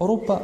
أوروبا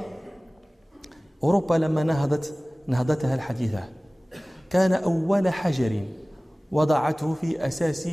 أوروبا لما نهضت نهضتها الحديثة. كان أول حجر وضعته في أساس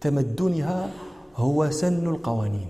تمدنها هو سن القوانين.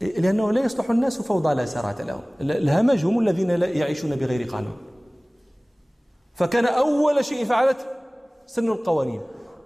لأنه لا يصلح الناس فوضى لا سرعة لهم. الهمج هم الذين لا يعيشون بغير قانون. فكان أول شيء فعلت سن القوانين.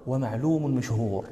ومعلوم مشهور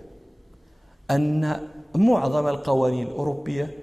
أن معظم القوانين الأوروبية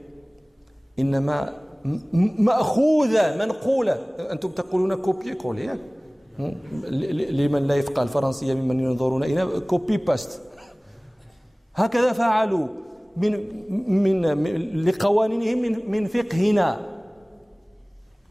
إنما مأخوذة منقولة. أنتم تقولون copier coller لمن لا يفقه الفرنسية ممن ينظرون إلى copy paste هكذا فعلوا من من لقوانينهم من من فقهنا.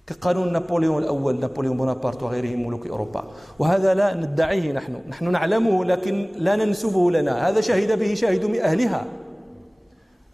كقانون نابليون الأول نابليون بونابرت وغيره ملوك أوروبا. وهذا لا ندعيه نحن. نحن نعلمه لكن لا ننسبه لنا. هذا شهد به شاهد من أهلها.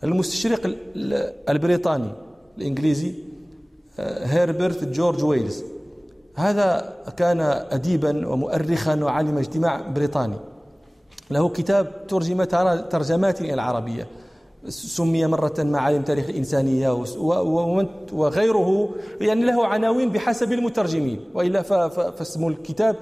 المستشرق البريطاني. الإنجليزي آه، هيربرت جورج ويلز. هذا كان اديبا ومؤرخا وعالم اجتماع بريطاني. له كتاب ترجم ترجمات إلى العربيه سمي مرة معالم تاريخ الإنسانية وغيره. يعني له عناوين بحسب المترجمين. وإلا فاسم الكتاب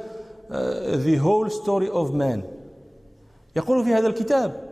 آه، The Whole Story of Man. يقول في هذا الكتاب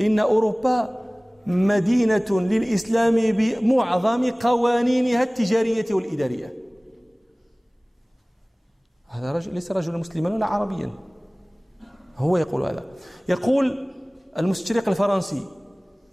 إن أوروبا مدينة للإسلام بمعظم قوانينها التجارية والإدارية. هذا رجل ليس رجلا مسلما ولا عربيا. هو يقول هذا. يقول المستشرق الفرنسي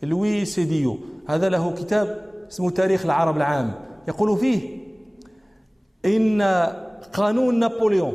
لوي سيديو هذا له كتاب اسمه تاريخ العرب العام. يقول فيه إن قانون نابليون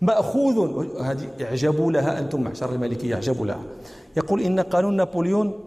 مأخوذ هذه اعجبوا لها أنتم معشر المالكية اعجبوا لها. يقول إن قانون نابليون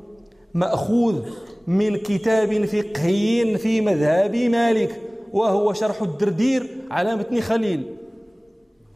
مأخوذ من كتاب فقهي في مذهب مالك وهو شرح الدردير على متن خليل.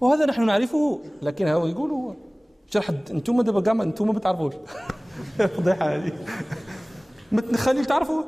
وهذا نحن نعرفه لكن هو يقول هو شرح أنتم دابا كاع أنتم ما بتعرفوش فضيحة هذه. متن خليل تعرفوا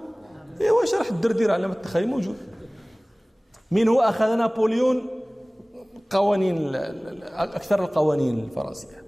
إيوا شرح الدردير على متن خليل موجود. من هو أخذ نابليون قوانين أكثر القوانين الفرنسية.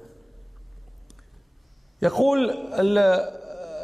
يقول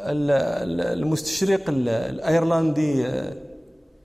المستشرق الأيرلندي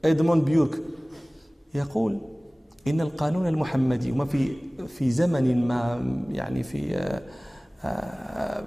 ادموند بيورك يقول إن القانون المحمدي وما في في زمن ما يعني في آه،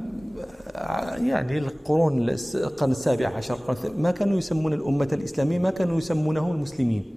يعني القرون القرن السابع عشر ما كانوا يسمون الأمة الإسلامية ما كانوا يسمونه المسلمين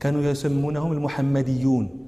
كانوا يسمونهم المحمديون.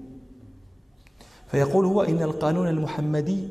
فيقول هو إن القانون المحمدي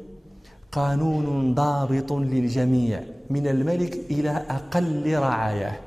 قانون ضابط للجميع. من الملك إلى أقل رعاياه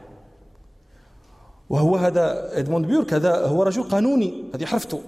وهو هذا إدموند بيورك هذا هو رجل قانوني. هذه حرفته.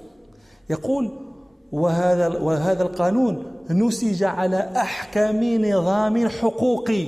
يقول وهذا وهذا القانون نسج على أحكم نظام حقوقي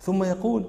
ثم يقول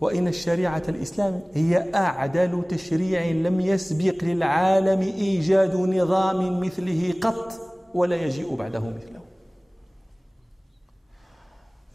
وإن الشريعة الإسلام هي أعدل تشريع لم يسبق للعالم إيجاد نظام مثله قط ولا يجيء بعده مثله.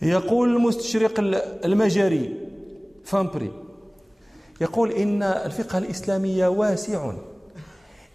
يقول المستشرق المجري فامبري يقول إن الفقه الإسلامي واسع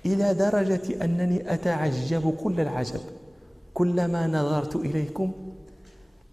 إلى درجة أنني أتعجب كل العجب. كلما نظرت إليكم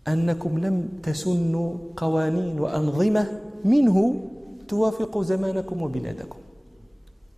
أنكم لم تسنوا قوانين وأنظمة منه توافق زمانكم وبلادكم.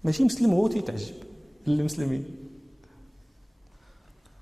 ماشي مسلم هو تيتعجب للمسلمين.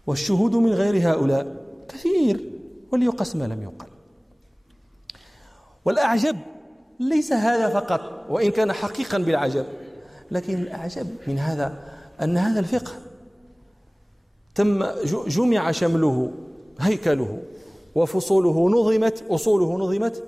والشهود من غير هؤلاء كثير. وليقس ما لم يقل. والأعجب ليس هذا فقط وإن كان حقيقا بالعجب لكن الأعجب من هذا أن هذا الفقه تم جمع شمله هيكله وفصوله نظمت أصوله نظمت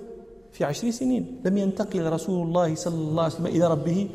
في عشر سنين. لم ينتقل رسول الله صلى الله عليه وسلم إلى ربه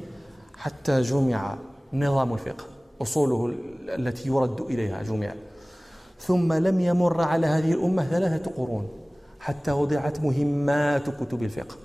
حتى جمع نظام الفقه. أصوله التي يرد إليها جمع. ثم لم يمر على هذه الأمة ثلاثة قرون حتى وضعت مهمات كتب الفقه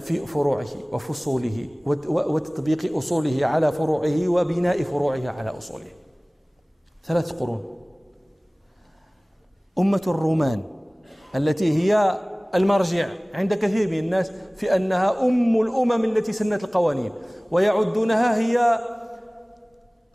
في فروعه وفصوله وتطبيق أصوله على فروعه وبناء فروعه على أصوله. ثلاث قرون. أمة الرومان التي هي المرجع عند كثير من الناس في أنها أم الأمم التي سنت القوانين ويعدونها هي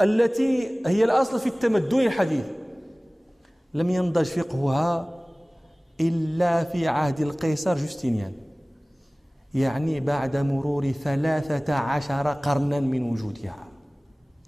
التي هي الأصل في التمدن الحديث. لم ينضج فقهها إلا في عهد القيصر جوستينيان. يعني بعد مرور ثلاثة عشر قرنا من وجودها.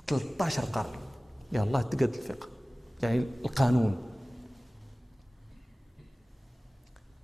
13 قرن. يا الله تقد الفقه. يعني القانون.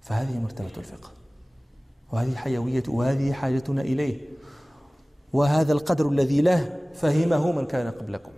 فهذه مرتبة الفقه. وهذه حيوية وهذه حاجتنا إليه. وهذا القدر الذي له فهمه من كان قبلكم.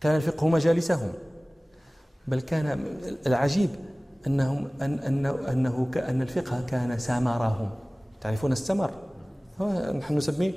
كان الفقه مجالسهم. بل كان العجيب أنهم أن أنه أنه أن الفقه كان سمرهم تعرفون السمر؟ نحن نسميه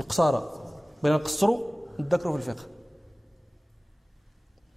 القصارى. بين نقصروا نذكروا في الفقه.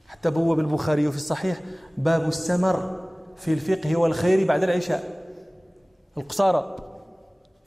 حتى بوب البخاري في الصحيح باب السمر في الفقه والخير بعد العشاء. القصارى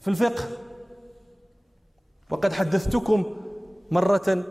في الفقه. وقد حدثتكم مرة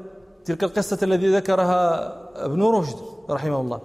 تلك القصة التي ذكرها ابن رشد رحمه الله.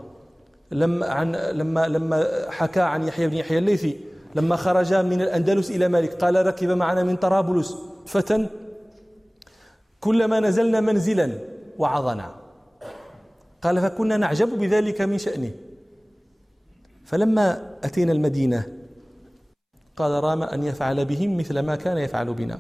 لما عن لما لما حكى عن يحيى بن يحيى الليثي لما خرج من الأندلس إلى مالك قال ركب معنا من طرابلس فتى كلما نزلنا منزلا وعظنا. قال فكنا نعجب بذلك من شأنه. فلما أتينا المدينة قال رام أن يفعل بهم مثل ما كان يفعل بنا.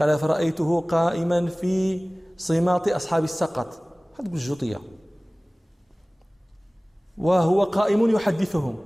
قال فرأيته قائما في صماط أصحاب السقط هذا بالجوطية وهو قائم يحدثهم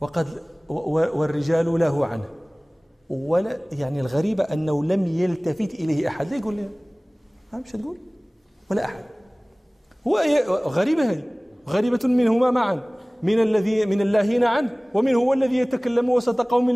وقد والرجال له عنه ولا يعني الغريبة أنه لم يلتفت إليه أحد لا يقول لي مش تقول ولا أحد هو غريبة هذه غريبة منهما معا من الذي من اللاهين عنه ومن هو الذي يتكلم وسط قوم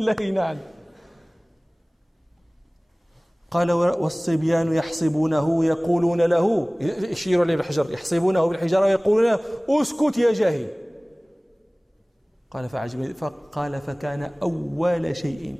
اللاهين عنه قال والصبيان يحصبونه يقولون له يشير عليه بالحجر يحصبونه بالحجارة ويقولون له اسكت يا جاهل. قال فعجب فقال فكان أول شيء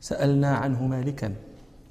سألنا عنه مالكا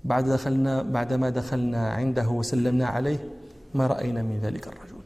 بعد دخلنا بعدما دخلنا عنده وسلمنا عليه ما رأينا من ذلك الرجل.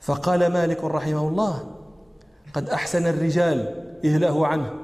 فقال مالك رحمه الله قد أحسن الرجال إذ له عنه.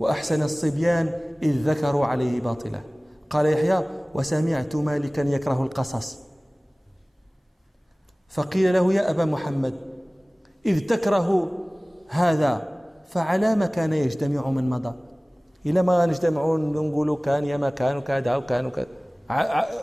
وأحسن الصبيان إذ ذكروا عليه باطلا قال يحيى وسمعت مالكا يكره القصص. فقيل له يا أبا محمد إذ تكره هذا فعلى ما كان يجتمع من مضى؟ إلى ما نجتمعون نقولوا كان يا ما كان وكذا وكان وكذا.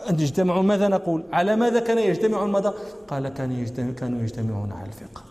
نجتمع ماذا نقول؟ على ماذا كان يجتمع ماذا قال كان يجتمع كانوا يجتمعون على الفقه.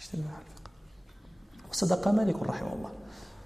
يجتمعون على الفقه. وصدق مالك رحمه الله.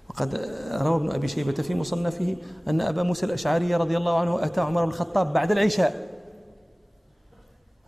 وقد روى ابن أبي شيبة في مصنفه أن أبا موسى الأشعري رضي الله عنه أتى عمر بن الخطاب بعد العشاء.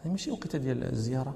هذه ماشي وقت ديال الزيارة.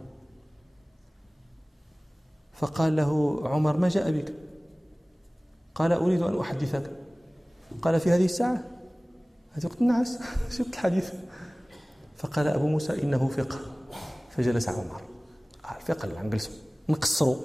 فقال له عمر ما جاء بك؟ قال أريد أن أحدثك. قال في هذه الساعة؟ هذه وقت النعاس. شفت الحديث. فقال أبو موسى إنه فقه. فجلس عمر. الفقه اللي نجلسوا نقصروا.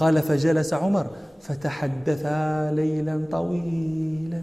قال فجلس عمر فتحدثا ليلا طويلا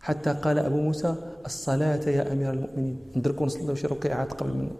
حتى قال أبو موسى الصلاة يا أمير المؤمنين. ندركوا نصلي شي ركعات قبل منه.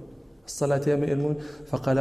الصلاة يا أمير المؤمنين. فقال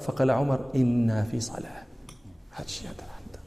فقال عمر إنا في صلاة. هذا الشيء هذا.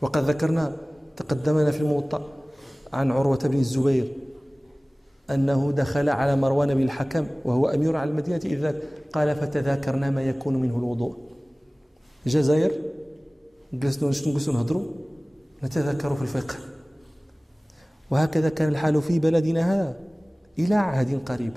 وقد ذكرنا تقدمنا في الموطأ عن عروة بن الزبير. أنه دخل على مروان بن الحكم وهو أمير على المدينة إذ ذاك قال فتذاكرنا ما يكون منه الوضوء. الجزائر جلسنا نجلسوا نهضروا نتذكر في الفقه. وهكذا كان الحال في بلدنا هذا إلى عهد قريب.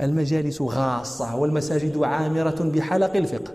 المجالس غاصة والمساجد عامرة بحلق الفقه.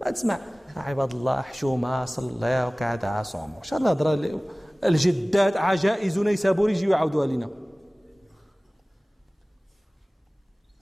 ما تسمع عباد الله حشومة صلى وكذا صوموا شاء الله الجدات عجائز نيسابور يجيو يعاودوها لنا.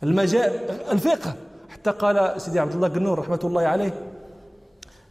المجال الفقه. حتى قال سيدي عبد الله قنور رحمة الله عليه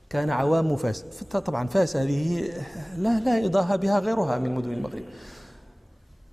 كان عوام فاس طبعا فاس هذه لا لا يضاهى بها غيرها من مدن المغرب.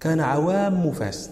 كان عوام فاس.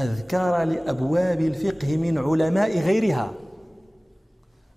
أذكار لأبواب الفقه من علماء غيرها.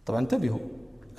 طبعا انتبهوا.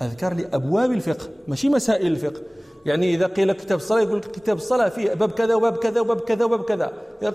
أذكار لأبواب الفقه. ماشي مسائل الفقه. يعني إذا قيل كتاب الصلاة يقول كتاب الصلاة فيه باب كذا وباب كذا وباب كذا وباب كذا.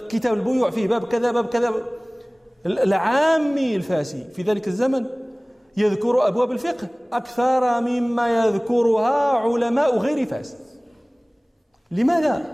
كتاب البيوع فيه باب كذا باب كذا. العامي الفاسي. في ذلك الزمن يذكر أبواب الفقه. أكثر مما يذكرها علماء غير فاس. لماذا؟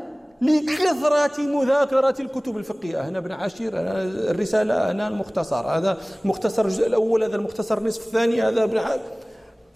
لكثرة مذاكرة الكتب الفقهية. أنا ابن عاشير أنا الرسالة أنا المختصر. هذا المختصر الجزء الأول هذا المختصر النصف الثاني هذا ابن عاشير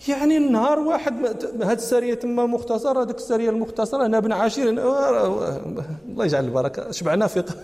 يعني النهار واحد هذه السرية تما مختصر هذيك السرية المختصرة. أنا ابن عاشر الله يجعل البركة. شبعنا فقه.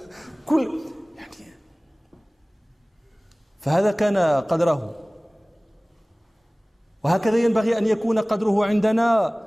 كل فهذا كان قدره. وهكذا ينبغي أن يكون قدره عندنا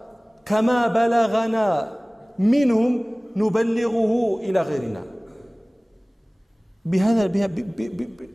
كما بلغنا منهم نبلغه إلى غيرنا. بهذا بها ب ب ب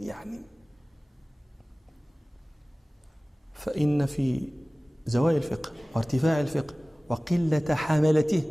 يعني فإن في زوايا الفقه وارتفاع الفقه وقلة حملته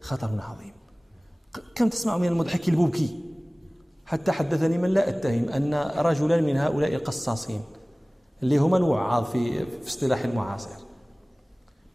خطر عظيم. كم تسمع من المضحك البوكي حتى حدثني من لا أتهم أن رجلا من هؤلاء القصاصين اللي هم الوعاظ في, في اصطلاح المعاصر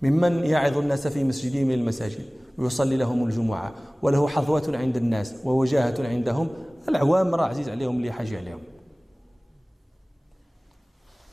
ممن يعظ الناس في مسجده من المساجد ويصلي لهم الجمعة وله حظوة عند الناس ووجاهة عندهم العوام راه عزيز عليهم اللي حاجة عليهم.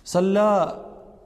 صلى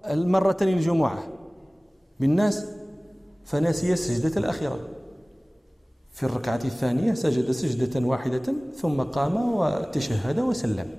المرتين الجمعة بالناس فنسي السجدة الأخيرة. في الركعة الثانية سجد سجدة واحدة ثم قام وتشهد وسلم.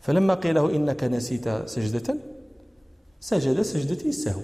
فلما قيل له إنك نسيت سجدة سجد سجدة السهو.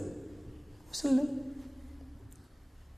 وسلم.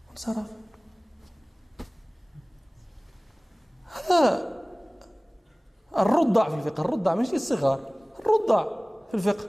وانصرف. هذا الرضع في الفقه الرضع مش الصغار. الرضع في الفقه.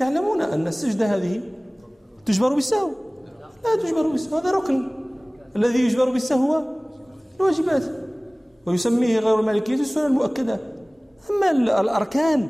يعلمون أن السجدة هذه تجبر بالسهو. لا تجبر بالسهو. هذا ركن. الذي يجبر بالسهو هو الواجبات ويسميه غير المالكية السنن المؤكدة. أما الأركان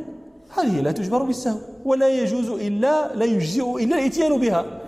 هذه لا تجبر بالسهو ولا يجوز إلا لا يجزئ إلا الإتيان بها.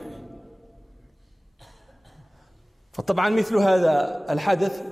فطبعا مثل هذا الحدث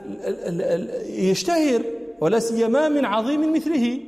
يشتهر ولا سيما من عظيم مثله.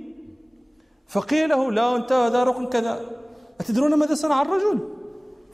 فقيل له لا أنت هذا ركن كذا. أتدرون ماذا صنع الرجل؟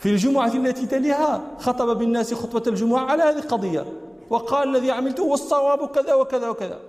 في الجمعة التي تليها خطب بالناس خطبة الجمعة على هذه القضية وقال الذي عملته هو الصواب كذا وكذا وكذا.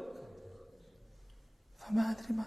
فما أدري ما.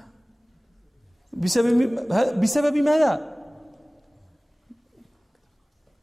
بسبب بسبب ماذا؟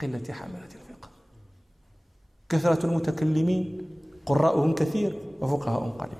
قلة حملة الفقه. كثرة المتكلمين قراءهم كثير وفقهاء قليل.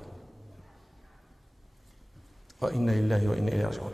وإنا لله وإنا إليه راجعون.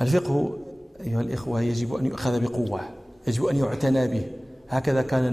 الفقه أيها الإخوة يجب أن يؤخذ بقوة. يجب أن يعتنى به. هكذا كان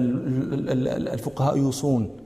الفقهاء يوصون.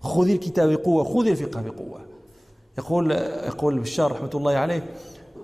خذ الكتاب بقوة خذ الفقه بقوة. يقول يقول بشار رحمة الله عليه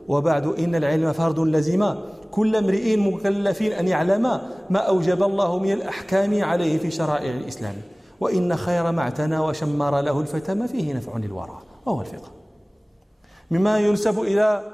وبعد إن العلم فرض لزم كل امرئ مكلف أن يعلم ما أوجب الله من الأحكام عليه في شرائع الإسلام. وإن خير ما اعتنى وشمر له الفتى ما فيه نفع للورى. وهو الفقه. مما ينسب إلى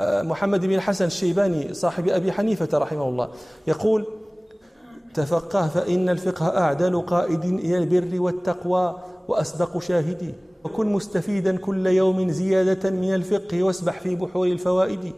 محمد بن الحسن الشيباني صاحب أبي حنيفة رحمه الله. يقول تفقه فإن الفقه أعدل قائد إلى البر والتقوى وأصدق شاهدي. وكن مستفيدا كل يوم زيادة من الفقه واسبح في بحور الفوائد.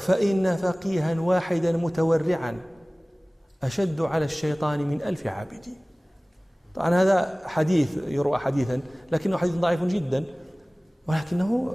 فإن فقيها واحدا متورعا أشد على الشيطان من ألف عابد. طبعا هذا حديث يروى حديثا لكنه حديث ضعيف جدا ولكنه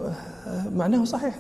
معناه صحيح.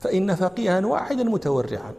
فإن فقيها واحدا متورعا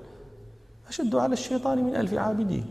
أشد على الشيطان من ألف عابدين.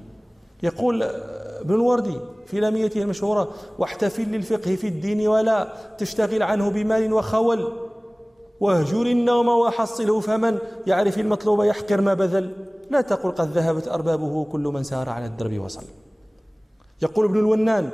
يقول ابن الوردي في لاميته المشهورة واحتفل للفقه في الدين ولا تشتغل عنه بمال وخول. واهجر النوم وحصله فمن. يعرف المطلوب يحقر ما بذل. لا تقل قد ذهبت أربابه كل من سار على الدرب وصل. يقول ابن الونان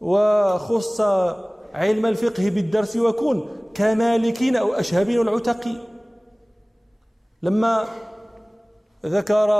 وخص علم الفقه بالدرس وكن كمالكين أو أشهب العتق. لما ذكر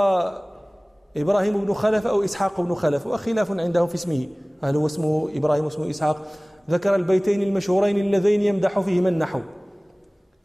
إبراهيم بن خلف أو إسحاق بن خلف وخلاف عندهم في اسمه. هل هو اسمه إبراهيم واسمه إسحاق؟ ذكر البيتين المشهورين اللذين يمدح فيهما النحو.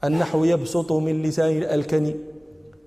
النحو يبسط من لسان الألكن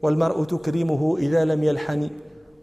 والمرء تكرمه إذا لم يلحن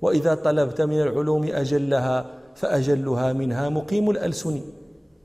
وإذا طلبت من العلوم أجلها فأجلها منها مقيم الألسن.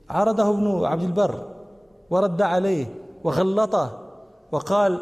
عرضه ابن عبد البر ورد عليه وغلطه وقال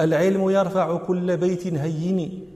العلم يرفع كل بيت هين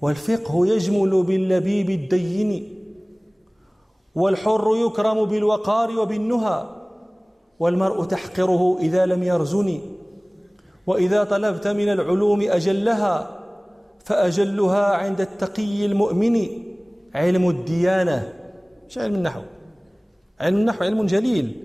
والفقه يجمل باللبيب الدين والحر يكرم بالوقار وبالنهى والمرء تحقره إذا لم يرزن وإذا طلبت من العلوم أجلها فأجلها عند التقي المؤمن. علم الديانة مش علم النحو علم النحو علم جليل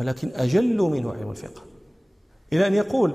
ولكن أجل منه علم الفقه. إلى أن يقول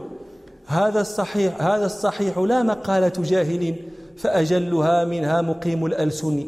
هذا الصحيح هذا الصحيح لا مقالة جاهل فأجلها منها مقيم الألسن.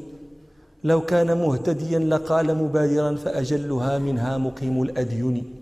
لو كان مهتديا لقال مبادرا فأجلها منها مقيم الأدين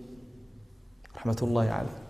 رحمة الله عليه.